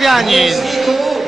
Pianin.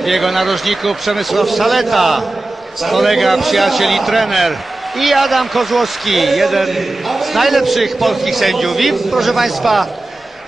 W jego narożniku Przemysław Saleta, kolega, przyjaciel i trener. I Adam Kozłowski, jeden z najlepszych polskich sędziów. I proszę Państwa,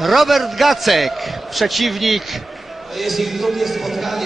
Robert Gacek, przeciwnik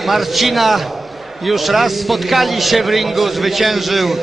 Marcina. Już raz spotkali się w ringu, zwyciężył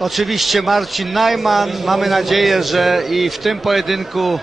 oczywiście Marcin Najman. Mamy nadzieję, że i w tym pojedynku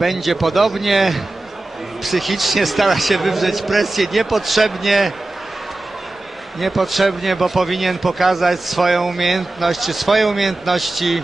będzie podobnie. Psychicznie stara się wywrzeć presję niepotrzebnie. Niepotrzebnie, bo powinien pokazać swoją umiejętność, czy swoje umiejętności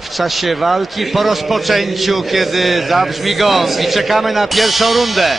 w czasie walki po rozpoczęciu, kiedy zabrzmi gong i czekamy na pierwszą rundę.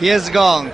Jest gong.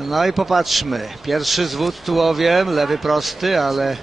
No i popatrzmy. Pierwszy zwód tułowiem, lewy prosty, ale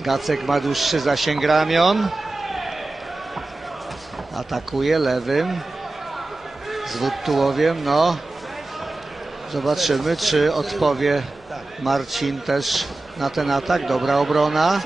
Gacek ma dłuższy zasięg ramion. Atakuje lewym. Zwód tułowiem, no. Zobaczymy, czy odpowie Marcin też na ten atak. Dobra obrona.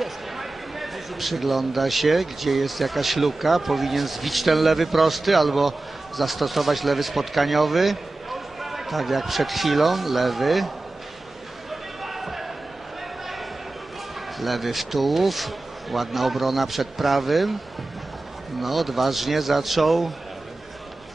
Przygląda się, gdzie jest jakaś luka. Powinien zbić ten lewy prosty albo zastosować lewy spotkaniowy. Tak jak przed chwilą. Lewy. Lewy w tułów. Ładna obrona przed prawym. No, odważnie zaczął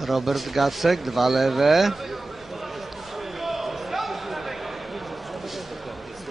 Robert Gacek, dwa lewe.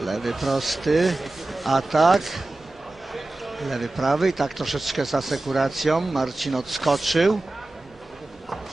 Lewy prosty, atak. Lewy prawy i tak troszeczkę z asekuracją. Marcin odskoczył.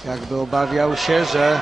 Jakby obawiał się, że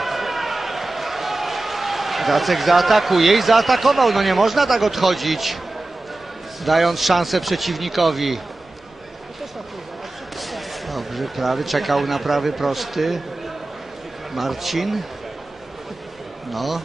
Gacek zaatakuje i zaatakował. No nie można tak odchodzić, dając szansę przeciwnikowi. Dobrze, prawy, czekał na prawy prosty. Marcin. No.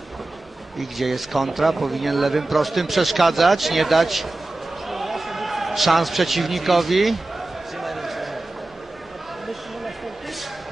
I gdzie jest kontra? Powinien lewym prostym przeszkadzać, nie dać szans przeciwnikowi.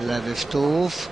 Lewy w tułów.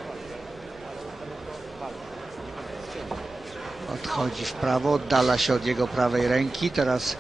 Odchodzi w prawo, oddala się od jego prawej ręki. Teraz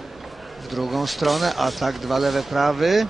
w drugą stronę. Atak, dwa lewe prawy.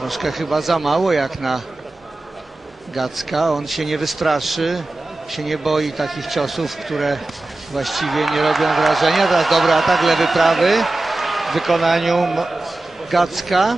Troszkę chyba za mało jak na Gacka. On się nie wystraszy, się nie boi takich ciosów, które właściwie nie robią wrażenia. Teraz dobry atak, lewy, prawy w wykonaniu Gacka.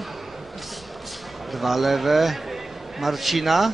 Dwa lewe Marcina.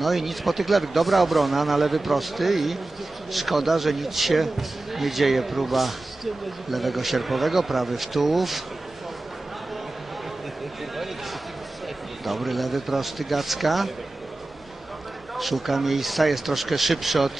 No i nic po tych lewych. Dobra obrona na lewy prosty i szkoda, że nic się nie dzieje. Próba lewego sierpowego, prawy w tułów. Dobry lewy prosty Gacka. Szuka miejsca, jest troszkę szybszy od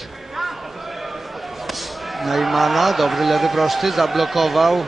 Neumana. Dobry lewy prosty, zablokował.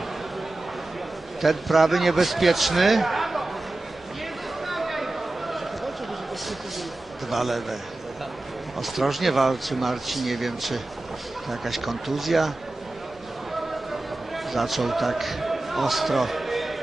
Ten prawy niebezpieczny. Dwa lewe. Ostrożnie walczy Marcin, nie wiem czy jakaś kontuzja. Zaczął tak ostro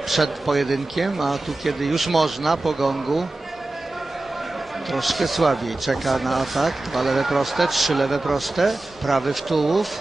przed pojedynkiem, a tu kiedy już można po gongu troszkę słabiej. Czeka na atak. Dwa lewe proste, trzy lewe proste, prawy w tułów.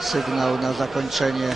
Sygnał na zakończenie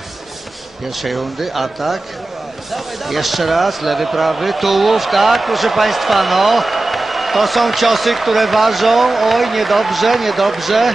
pierwszej rundy. Atak. Jeszcze raz, lewy, prawy, tułów, tak, proszę Państwa, no. To są ciosy, które ważą. Oj, niedobrze, niedobrze.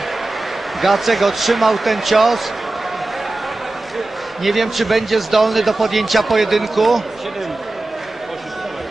Gacek otrzymał ten cios. Nie wiem, czy będzie zdolny do podjęcia pojedynku.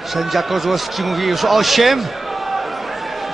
Sędzia Kozłowski mówi już 8.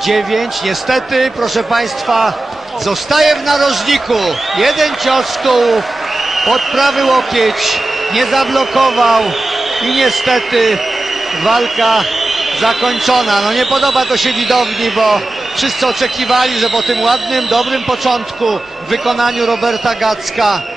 9. Niestety, proszę Państwa, zostaje w narożniku. Jeden cios tułów, pod prawy łokieć, nie zablokował i niestety walka zakończona. No nie podoba to się widowni, bo wszyscy oczekiwali, że po tym ładnym, dobrym początku w wykonaniu Roberta Gacka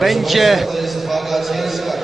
będzie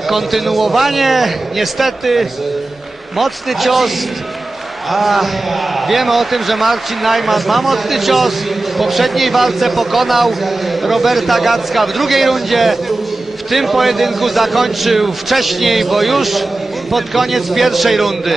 kontynuowanie. Niestety mocny cios. A wiemy o tym, że Marcin Najman ma mocny cios. W poprzedniej walce pokonał Roberta Gacka w drugiej rundzie. W tym pojedynku zakończył wcześniej, bo już pod koniec pierwszej rundy.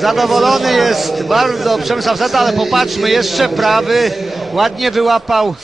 Zadowolony jest bardzo Przemysław Zeta, ale popatrzmy, jeszcze prawy ładnie wyłapał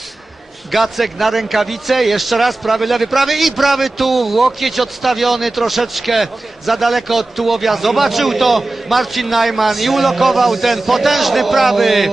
Gacek na rękawicę, jeszcze raz prawy, lewy, prawy i prawy tu, łokieć odstawiony troszeczkę za daleko od tułowia. Zobaczył to Marcin Najman i ulokował ten potężny prawy.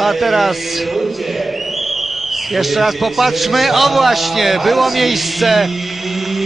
A teraz jeszcze raz popatrzmy, o właśnie, było miejsce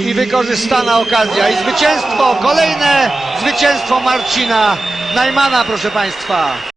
i wykorzystana okazja i zwycięstwo, kolejne zwycięstwo Marcina Najmana, proszę Państwa.